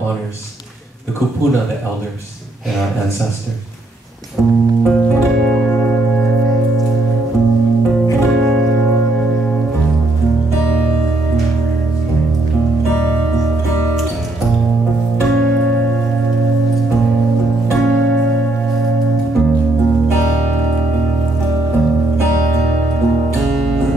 honors the kupuna, the elders, and our ancestors.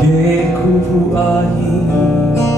ke kupu ahi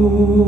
Ooh.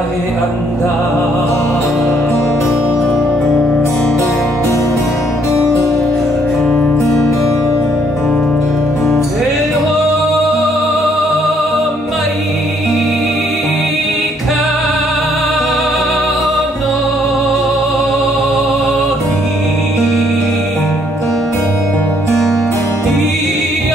No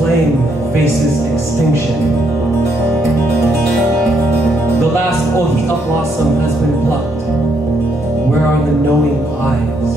flame faces extinction. The last ohia blossom has been plucked. Where are the knowing eyes?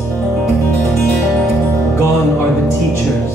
Gone are the teachers.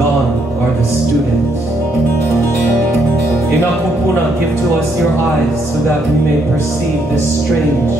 Gone are the students. Inakupuna, give to us your eyes so that we may perceive this strange